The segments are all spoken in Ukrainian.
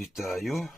Вітаю.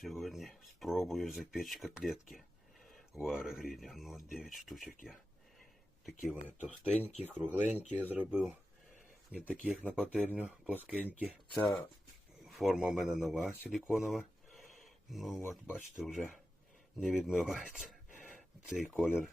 Сьогодні спробую запечь котлетки в аерогрілі. Ну, 9 штучок є. Такі вони товстенькі, кругленькі я зробив. Не такі, як на пательню, плоскенькі. Ця форма в мене нова, силіконова. Ну от, бачите, вже не відмивається. Цей колір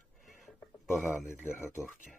поганий для готовки.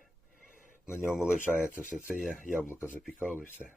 На ньому лишається все це. Я яблуко запікав і все.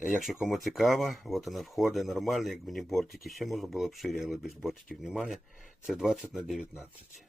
Якщо кому цікаво, от вона входить нормально, як мені бортики ще можна було б шире, але без бортиків немає. Це 20 на 19.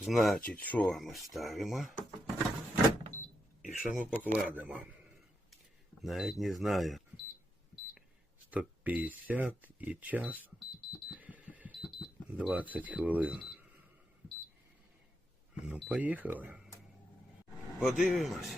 Значить, що ми ставимо? І що ми покладемо? Навіть не знаю. 150 і час 20 хвилин. Ну, поїхали. Подивимось.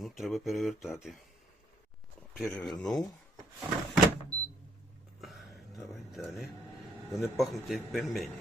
Ну, треба перевертати. Перевернув. Давай далі. Вони пахнуть як пельмені.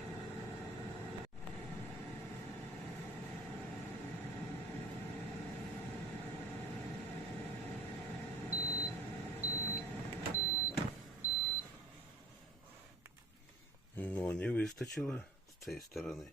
Ну, не вистачило з цієї сторони.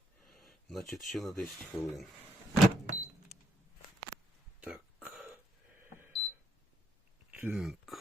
Значить, ще на 10 хвилин. Так. Так.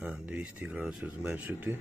А, 200 градусів зменшити.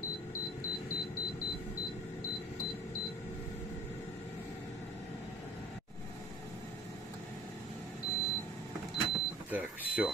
Так, все.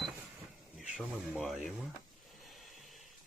І що ми маємо?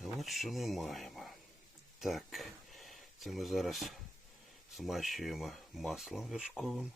От що ми маємо. Так, це ми зараз змащуємо маслом вершковим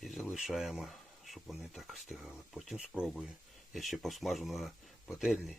і залишаємо, щоб вони так остигали. Потім спробую. Я ще посмажу на пательні,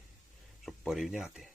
щоб порівняти.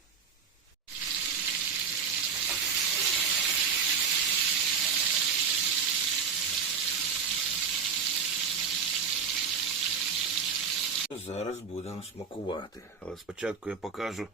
Зараз будемо смакувати. Але спочатку я покажу,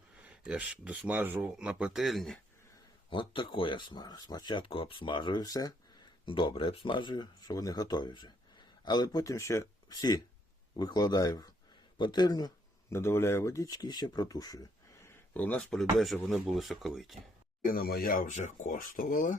я ж досмажу на пательні. От тако я смажу. Спочатку обсмажую все. Добре обсмажую, що вони готові вже. Але потім ще всі викладаю в пательню, додаю водички і ще протушую. У нас полюбляє, щоб вони були соковиті. Дина моя вже коштувала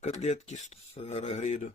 котлетки з аерогрілю.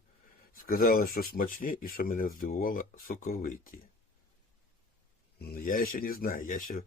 Сказала, що смачні і що мене здивувало соковиті. Ну, Я ще не знаю, я ще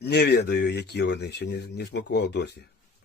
не ведаю, які вони, ще не, не смакував досі.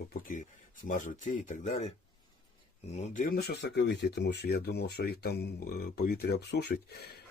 Поки смажу ці і так далі. Ну, дивно, що соковиті, тому що я думав, що їх там е, повітря обсушить.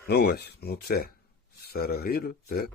Ну ось, ну це з аерогрілю, це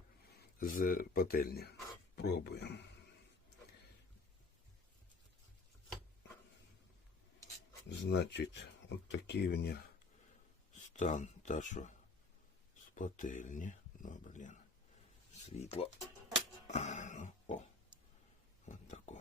з пательні. Пробуємо. Значить, от такий у мене стан, та що з пательні. Ну, блін, світло. О, от тако.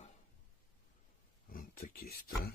От такий стан.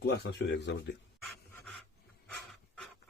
класно все, як завжди.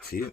Ці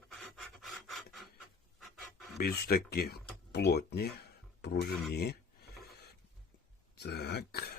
більш такі плотні, пружні. Так.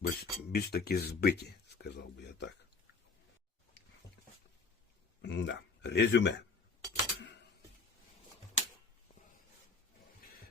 Більш, більш такі збиті, сказав би я так. Да, резюме.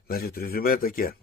Значить, резюме таке.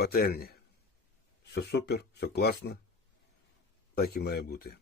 Пательні. Все супер, все класно. Так і має бути.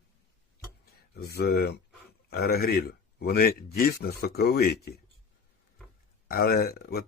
З аерогрілю. Вони дійсно соковиті. Але от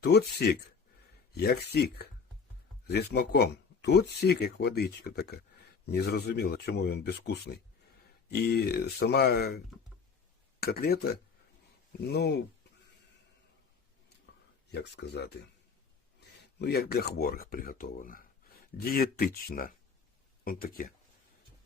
тут сік, як сік, зі смаком. Тут сік, як водичка така. Незрозуміло, чому він безвкусний. І сама котлета, ну, як сказати, ну, як для хворих приготована. Дієтична. Ось таке.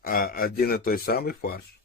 А один і той самий фарш.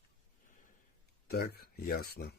Так, ясно.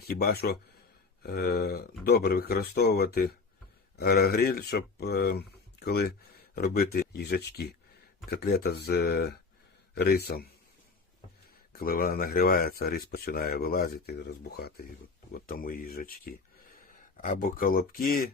Хіба що е, добре використовувати аерогриль, щоб е, коли робити їжачки, котлета з е, рисом. Коли вона нагрівається, рис починає вилазити, розбухати, от, от тому їжачки. Або колобки,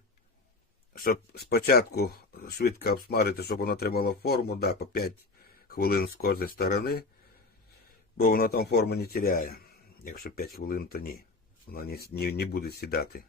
щоб спочатку швидко обсмажити, щоб воно тримало форму, да, по 5 хвилин з кожної сторони, бо воно там форму не теряє. Якщо 5 хвилин, то ні. Воно не, не, не буде сідати.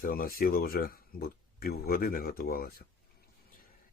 Це воно сіло вже, бо півгодини готувалося.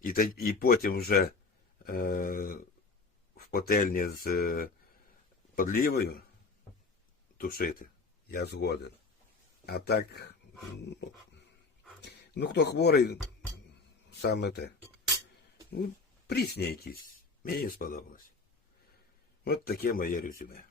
І, і потім вже е, в пательні з е, подлівою тушити, я згоден. А так, ну, ну хто хворий, саме те. Ну, прісні якісь. Мені сподобалось. От таке моє резюме.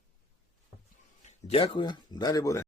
Дякую, далі буде.